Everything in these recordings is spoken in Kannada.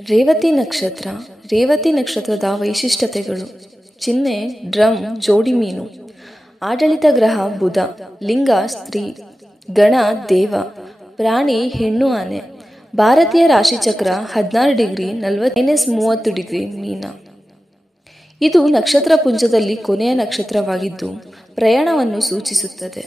ರೇವತಿ ನಕ್ಷತ್ರ, ರೇವತಿ ನಕ್ಷತ್ರದ ವೈಶಿಷ್ಟ್ಯತೆಗಳು. ಚಿಹ್ನೆ, ಡ್ರಮ್, ಜೋಡಿ ಮೀನು. ಆಡಳಿತ ಗ್ರಹ, ಬುಧ. ಲಿಂಗ, ಸ್ತ್ರೀ. ಗಣ, ದೇವ. ಪ್ರಾಣಿ, ಹೆಣ್ಣು, ಆನೆ. ಭಾರತೀಯ ರಾಶಿಚಕ್ರ, ಹದಿನಾರು ಡಿಗ್ರಿ, ನಲವತ್ತು ಮೈನಸ್ ಮೂವತ್ತು ಡಿಗ್ರಿ ಮೀನ. ಇದು ನಕ್ಷತ್ರ ಪುಂಜದಲ್ಲಿ ಕೊನೆಯ ನಕ್ಷತ್ರವಾಗಿದ್ದು, ಪ್ರಯಾಣವನ್ನು ಸೂಚಿಸುತ್ತದೆ.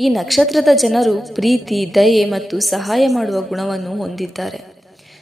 ಈ ನಕ್ಷತ್ರದ ಜನರು ಪ್ರೀತಿ, ದಯೆ ಮತ್ತು ಸಹಾಯ ಮಾಡುವ ಗುಣವನ್ನು ಹೊಂದಿದ್ದಾರೆ.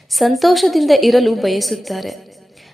ಸಂತೋಷದಿಂದ ಇರಲು ಬಯಸುತ್ತಾರೆ.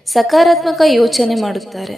ಸಕಾರಾತ್ಮಕ ಯೋಚನೆ ಮಾಡುತ್ತಾರೆ.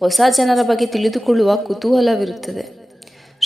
ಹೊಸ ಜನರ ಬಗ್ಗೆ ತಿಳಿದುಕೊಳ್ಳುವ ಕುತೂಹಲವಿರುತ್ತದೆ.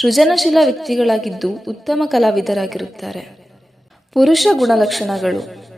ಸೃಜನಶೀಲ ವ್ಯಕ್ತಿಗಳಾಗಿದ್ದು ಉತ್ತಮ ಕಲಾವಿದರಾಗಿರುತ್ತಾರೆ. ಪುರುಷ ಗುಣಲಕ್ಷಣಗಳು.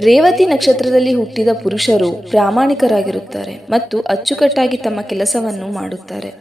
ರೇವತಿ ನಕ್ಷತ್ರದಲ್ಲಿ ಹುಟ್ಟಿದ ಪುರುಷರು ಪ್ರಾಮಾಣಿಕರಾಗಿರುತ್ತಾರೆ ಮತ್ತು ಅಚ್ಚುಕಟ್ಟಾಗಿ ತಮ್ಮ ಕೆಲಸವನ್ನು ಮಾಡುತ್ತಾರೆ.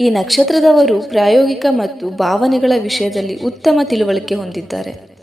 ಈ ನಕ್ಷತ್ರದವರು ಪ್ರಾಯೋಗಿಕ ಮತ್ತು ಭಾವನೆಗಳ ವಿಷಯದಲ್ಲಿ ಉತ್ತಮ ತಿಳುವಳಿಕೆ ಹೊಂದಿದ್ದಾರೆ.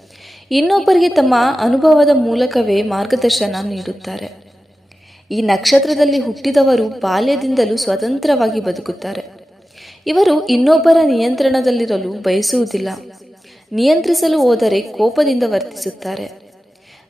ಇನ್ನೊಬ್ಬರಿಗೆ ತಮ್ಮ ಅನುಭವದ ಮೂಲಕವೇ ಮಾರ್ಗದರ್ಶನ ನೀಡುತ್ತಾರೆ. ಈ ನಕ್ಷತ್ರದಲ್ಲಿ ಹುಟ್ಟಿದವರು ಬಾಲ್ಯದಿಂದಲೂ ಸ್ವತಂತ್ರವಾಗಿ ಬದುಕುತ್ತಾರೆ. ಇವರು ಇನ್ನೊಬ್ಬರ ನಿಯಂತ್ರಣದಲ್ಲಿರಲು ಬಯಸುವುದಿಲ್ಲ. ನಿಯಂತ್ರಿಸಲು ಹೋದರೆ ಕೋಪದಿಂದ ವರ್ತಿಸುತ್ತಾರೆ.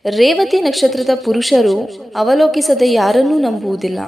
ರೇವತಿ ನಕ್ಷತ್ರದ ಪುರುಷರು ಅವಲೋಕಿಸದೆ ಯಾರನ್ನೂ ನಂಬುವುದಿಲ್ಲ.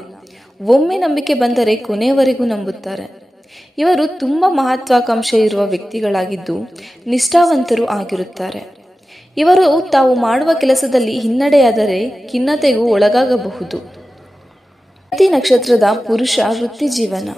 ಒಮ್ಮೆ ನಂಬಿಕೆ ಬಂದರೆ ಕೊನೆಯವರೆಗೂ ನಂಬುತ್ತಾರೆ. ಇವರು ತುಂಬ ಮಹತ್ವಾಕಾಂಕ್ಷೆ ಇರುವ ವ್ಯಕ್ತಿಗಳಾಗಿದ್ದು ನಿಷ್ಠಾವಂತರು ಆಗಿರುತ್ತಾರೆ. ಇವರು ತಾವು ಮಾಡುವ ಕೆಲಸದಲ್ಲಿ ಹಿನ್ನಡೆಯಾದರೆ ಖಿನ್ನತೆಗೂ ಒಳಗಾಗಬಹುದು. ಪ್ರತಿ ನಕ್ಷತ್ರದ ಪುರುಷ ವೃತ್ತಿ ಜೀವನ.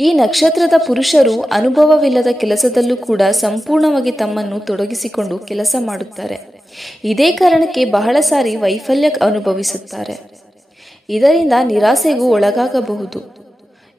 ಈ ನಕ್ಷತ್ರದ ಪುರುಷರು ಅನುಭವವಿಲ್ಲದ ಕೆಲಸದಲ್ಲೂ ಕೂಡ ಸಂಪೂರ್ಣವಾಗಿ ತಮ್ಮನ್ನು ತೊಡಗಿಸಿಕೊಂಡು ಕೆಲಸ ಮಾಡುತ್ತಾರೆ. ಇದೇ ಕಾರಣಕ್ಕೆ ಬಹಳ ಸಾರಿ ವೈಫಲ್ಯ ಅನುಭವಿಸುತ್ತಾರೆ. ಇದರಿಂದ ನಿರಾಸೆಗೂ ಒಳಗಾಗಬಹುದು.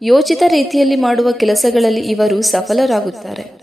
ಯೋಚಿತ ರೀತಿಯಲ್ಲಿ ಮಾಡುವ ಕೆಲಸಗಳಲ್ಲಿ ಇವರು ಸಫಲರಾಗುತ್ತಾರೆ.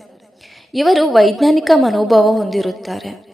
ಇವರು ವೈಜ್ಞಾನಿಕ ಮನೋಭಾವ ಹೊಂದಿರುತ್ತಾರೆ.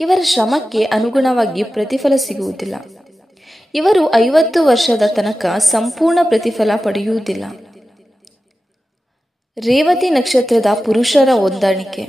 ಇವರ ಶ್ರಮಕ್ಕೆ ಅನುಗುಣವಾಗಿ ಪ್ರತಿಫಲ ಸಿಗುವುದಿಲ್ಲ. ಇವರು ಐವತ್ತು ವರ್ಷದ ತನಕ ಸಂಪೂರ್ಣ ಪ್ರತಿಫಲ ಪಡೆಯುವುದಿಲ್ಲ. ರೇವತಿ ನಕ್ಷತ್ರದ ಪುರುಷರ ಹೊಂದಾಣಿಕೆ.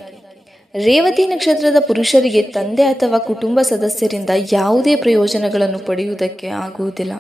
ರೇವತಿ ನಕ್ಷತ್ರದ ಪುರುಷರಿಗೆ ತಂದೆ ಅಥವಾ ಕುಟುಂಬ ಸದಸ್ಯರಿಂದ ಯಾವುದೇ ಪ್ರಯೋಜನಗಳನ್ನು ಪಡೆಯುವುದಕ್ಕೆ ಆಗುವುದಿಲ್ಲ.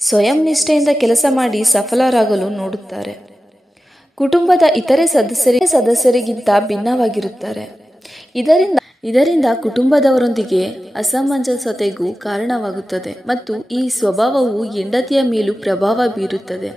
ಸ್ವಯಂ ನಿಷ್ಠೆಯಿಂದ ಕೆಲಸ ಮಾಡಿ ಸಫಲರಾಗಲು ನೋಡುತ್ತಾರೆ. ಕುಟುಂಬದ ಇತರೆ ಸದಸ್ಯರಿಗೆ ಸದಸ್ಯರಿಗಿಂತ ಭಿನ್ನವಾಗಿರುತ್ತಾರೆ. ಇದರಿಂದ ಇದರಿಂದ ಕುಟುಂಬದವರೊಂದಿಗೆ ಅಸಮಂಜಸತೆಗೂ ಕಾರಣವಾಗುತ್ತದೆ ಮತ್ತು ಈ ಸ್ವಭಾವವು ಹೆಂಡತಿಯ ಮೇಲೂ ಪ್ರಭಾವ ಬೀರುತ್ತದೆ.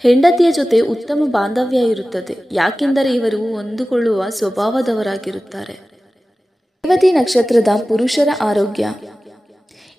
ಹೆಂಡತಿಯ ಜೊತೆ ಉತ್ತಮ ಬಾಂಧವ್ಯ ಇರುತ್ತದೆ, ಯಾಕೆಂದರೆ ಇವರು ಹೊಂದಿಕೊಳ್ಳುವ ಸ್ವಭಾವದವರಾಗಿರುತ್ತಾರೆ. ರೇವತಿ ನಕ್ಷತ್ರದ ಪುರುಷರ ಆರೋಗ್ಯ.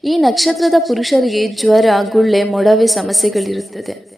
ಈ ನಕ್ಷತ್ರದ ಪುರುಷರಿಗೆ ಜ್ವರ, ಗುಳ್ಳೆ, ಮೊಡವೆ ಸಮಸ್ಯೆಗಳಿರುತ್ತದೆ.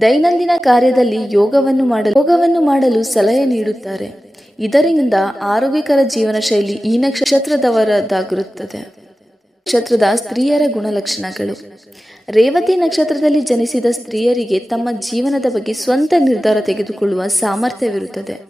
ದೈನಂದಿನ ಕಾರ್ಯದಲ್ಲಿ ಯೋಗವನ್ನು ಮಾಡಲು ಯೋಗವನ್ನು ಮಾಡಲು ಸಲಹೆ ನೀಡುತ್ತಾರೆ. ಇದರಿಂದ ಆರೋಗ್ಯಕರ ಜೀವನ ಶೈಲಿ ಈ ನಕ್ಷತ್ರದವರದಾಗಿರುತ್ತದೆ. ನಕ್ಷತ್ರದ ಸ್ತ್ರೀಯರ ಗುಣಲಕ್ಷಣಗಳು. ರೇವತಿ ನಕ್ಷತ್ರದಲ್ಲಿ ಜನಿಸಿದ ಸ್ತ್ರೀಯರಿಗೆ ತಮ್ಮ ಜೀವನದ ಬಗ್ಗೆ ಸ್ವಂತ ನಿರ್ಧಾರ ತೆಗೆದುಕೊಳ್ಳುವ ಸಾಮರ್ಥ್ಯವಿರುತ್ತದೆ.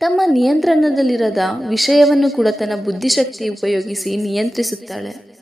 ತಮ್ಮ ನಿಯಂತ್ರಣದಲ್ಲಿರದ ವಿಷಯವನ್ನು ಕೂಡ ತನ್ನ ಬುದ್ಧಿಶಕ್ತಿ ಉಪಯೋಗಿಸಿ ನಿಯಂತ್ರಿಸುತ್ತಾಳೆ.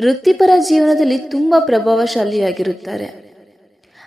ವೃತ್ತಿಪರ ಜೀವನದಲ್ಲಿ ತುಂಬಾ ಪ್ರಭಾವಶಾಲಿಯಾಗಿರುತ್ತಾರೆ.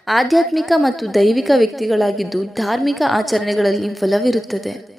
ಆಧ್ಯಾತ್ಮಿಕ ಮತ್ತು ದೈವಿಕ ವ್ಯಕ್ತಿಗಳಾಗಿದ್ದು ಧಾರ್ಮಿಕ ಆಚರಣೆಗಳಲ್ಲಿ ಬಲವಿರುತ್ತದೆ.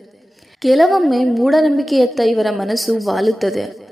ಕೆಲವೊಮ್ಮೆ ಮೂಢನಂಬಿಕೆಯತ್ತ ಇವರ ಮನಸ್ಸು ವಾಲುತ್ತದೆ.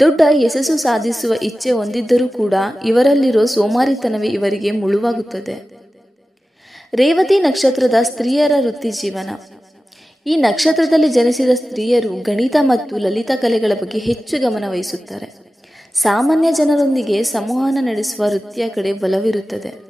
ದೊಡ್ಡ ಯಶಸ್ಸು ಸಾಧಿಸುವ ಇಚ್ಛೆ ಹೊಂದಿದ್ದರೂ ಕೂಡ ಇವರಲ್ಲಿರೋ ಸೋಮಾರಿತನವೇ ಇವರಿಗೆ ಮುಳುವಾಗುತ್ತದೆ. ರೇವತಿ ನಕ್ಷತ್ರದ ಸ್ತ್ರೀಯರ ವೃತ್ತಿ ಜೀವನ. ಈ ನಕ್ಷತ್ರದಲ್ಲಿ ಜನಿಸಿದ ಸ್ತ್ರೀಯರು ಗಣಿತ ಮತ್ತು ಲಲಿತ ಕಲೆಗಳ ಬಗ್ಗೆ ಹೆಚ್ಚು ಗಮನ ವಹಿಸುತ್ತಾರೆ. ಸಾಮಾನ್ಯ ಜನರೊಂದಿಗೆ ಸಂವಹನ ನಡೆಸುವ ವೃತ್ತಿಯ ಕಡೆ ಬಲವಿರುತ್ತದೆ.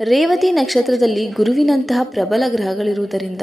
ರೇವತಿ ನಕ್ಷತ್ರದಲ್ಲಿ ಗುರುವಿನಂತಹ ಪ್ರಬಲ ಗ್ರಹಗಳಿರುವುದರಿಂದ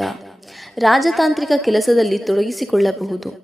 ರಾಜತಾಂತ್ರಿಕ ಕೆಲಸದಲ್ಲಿ ತೊಡಗಿಸಿಕೊಳ್ಳಬಹುದು.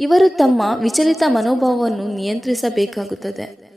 ಇವರು ತಮ್ಮ ವಿಚಲಿತ ಮನೋಭಾವವನ್ನು ನಿಯಂತ್ರಿಸಬೇಕಾಗುತ್ತದೆ.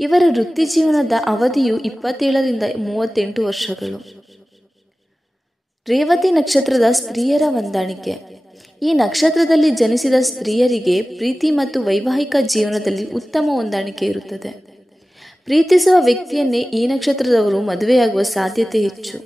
ಇವರ ವೃತ್ತಿ ಜೀವನದ ಅವಧಿಯು ಇಪ್ಪತ್ತೇಳರಿಂದ ಮೂವತ್ತೆಂಟು ವರ್ಷಗಳು. ರೇವತಿ ನಕ್ಷತ್ರದ ಸ್ತ್ರೀಯರ ಹೊಂದಾಣಿಕೆ. ಈ ನಕ್ಷತ್ರದಲ್ಲಿ ಜನಿಸಿದ ಸ್ತ್ರೀಯರಿಗೆ ಪ್ರೀತಿ ಮತ್ತು ವೈವಾಹಿಕ ಜೀವನದಲ್ಲಿ ಉತ್ತಮ ಹೊಂದಾಣಿಕೆ ಇರುತ್ತದೆ. ಪ್ರೀತಿಸುವ ವ್ಯಕ್ತಿಯನ್ನೇ ಈ ನಕ್ಷತ್ರದವರು ಮದುವೆಯಾಗುವ ಸಾಧ್ಯತೆ ಹೆಚ್ಚು.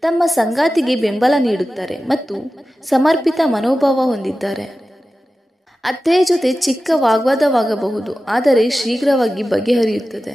ತಮ್ಮ ಸಂಗಾತಿಗೆ ಬೆಂಬಲ ನೀಡುತ್ತಾರೆ ಮತ್ತು ಸಮರ್ಪಿತ ಮನೋಭಾವ ಹೊಂದಿದ್ದಾರೆ. ಅತ್ತೆಯ ಜೊತೆ ಚಿಕ್ಕ ವಾಗ್ವಾದವಾಗಬಹುದು, ಆದರೆ ಶೀಘ್ರವಾಗಿ ಬಗೆಹರಿಯುತ್ತದೆ.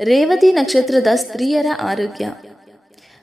ರೇವತಿ ನಕ್ಷತ್ರದ ಸ್ತ್ರೀಯರ ಆರೋಗ್ಯ.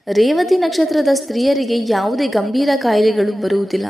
ರೇವತಿ ನಕ್ಷತ್ರದ ಸ್ತ್ರೀಯರಿಗೆ ಯಾವುದೇ ಗಂಭೀರ ಕಾಯಿಲೆಗಳು ಬರುವುದಿಲ್ಲ.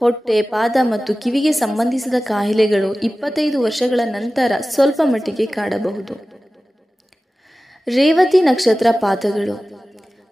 ಹೊಟ್ಟೆ, ಪಾದ ಮತ್ತು ಕಿವಿಗೆ ಸಂಬಂಧಿಸಿದ ಕಾಯಿಲೆಗಳು ಇಪ್ಪತ್ತೈದು ವರ್ಷಗಳ ನಂತರ ಸ್ವಲ್ಪ ಮಟ್ಟಿಗೆ ಕಾಡಬಹುದು. ರೇವತಿ ನಕ್ಷತ್ರ ಪಾದಗಳು.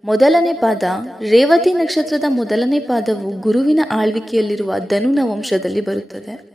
ಮೊದಲನೇ ಪಾದ, ರೇವತಿ ನಕ್ಷತ್ರದ ಮೊದಲನೇ ಪಾದವು ಗುರುವಿನ ಆಳ್ವಿಕೆಯಲ್ಲಿರುವ ಧನುನ ವಂಶದಲ್ಲಿ ಬರುತ್ತದೆ.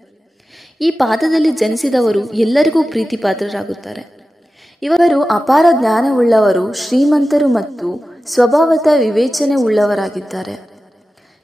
ಈ ಪಾದದಲ್ಲಿ ಜನಿಸಿದವರು ಎಲ್ಲರಿಗೂ ಪ್ರೀತಿ ಪಾತ್ರರಾಗುತ್ತಾರೆ ಇವರು ಅಪಾರ ಜ್ಞಾನವುಳ್ಳವರು, ಶ್ರೀಮಂತರು ಮತ್ತು ಸ್ವಭಾವತ ವಿವೇಚನೆ ಉಳ್ಳವರಾಗಿದ್ದಾರೆ.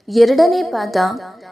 ಎರಡನೇ ಪಾದ,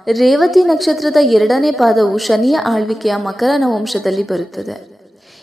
ರೇವತಿ ನಕ್ಷತ್ರದ ಎರಡನೇ ಪಾದವು ಶನಿಯ ಆಳ್ವಿಕೆಯ ಮಕರ ನವಂಶದಲ್ಲಿ ಬರುತ್ತದೆ.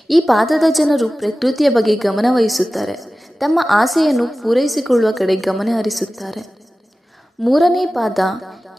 ಈ ಪಾದದ ಜನರು ಪ್ರಕೃತಿಯ ಬಗ್ಗೆ ಗಮನವಹಿಸುತ್ತಾರೆ ತಮ್ಮ ಆಸೆಯನ್ನು ಪೂರೈಸಿಕೊಳ್ಳುವ ಕಡೆ ಗಮನ ಹರಿಸುತ್ತಾರೆ. ಮೂರನೇ ಪಾದ,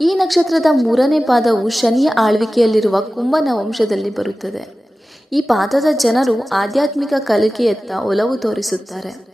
ಈ ನಕ್ಷತ್ರದ ಮೂರನೇ ಪಾದವು ಶನಿಯ ಆಳ್ವಿಕೆಯಲ್ಲಿರುವ ಕುಂಭನ ವಂಶದಲ್ಲಿ ಬರುತ್ತದೆ. ಈ ಪಾದದ ಜನರು ಆಧ್ಯಾತ್ಮಿಕ ಕಲಿಕೆಯತ್ತ ಒಲವು ತೋರಿಸುತ್ತಾರೆ.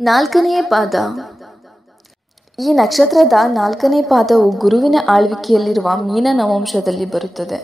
ನಾಲ್ಕನೆಯ ಪಾದ ಈ ನಕ್ಷತ್ರದ ನಾಲ್ಕನೇ ಪಾದವು ಗುರುವಿನ ಆಳ್ವಿಕೆಯಲ್ಲಿರುವ ಮೀನ ನವಂಶದಲ್ಲಿ ಬರುತ್ತದೆ.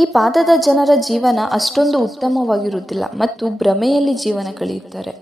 ಈ ಪಾದದ ಜನರ ಜೀವನ ಅಷ್ಟೊಂದು ಉತ್ತಮವಾಗಿರುವುದಿಲ್ಲ ಮತ್ತು ಭ್ರಮೆಯಲ್ಲಿ ಜೀವನ ಕಳೆಯುತ್ತಾರೆ.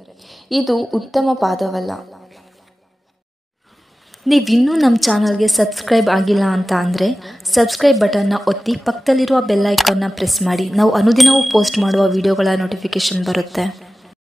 ಇದು ಉತ್ತಮ ಪಾದವಲ್ಲ. ನೀವಿನ್ನೂ ನಮ್ಮ ಚಾನಲ್ಗೆ ಸಬ್ಸ್ಕ್ರೈಬ್ ಆಗಿಲ್ಲ ಅಂತ ಅಂದರೆ ಸಬ್ಸ್ಕ್ರೈಬ್ ಬಟನ್ನ ಒತ್ತಿ ಪಕ್ಕದಲ್ಲಿರುವ ಬೆಲ್ ಐಕಾನ್ನ ಪ್ರೆಸ್ ಮಾಡಿ. ನಾವು ಅನುದಿನವೂ ಪೋಸ್ಟ್ ಮಾಡುವ ವಿಡಿಯೋಗಳ ನೋಟಿಫಿಕೇಷನ್ ಬರುತ್ತೆ.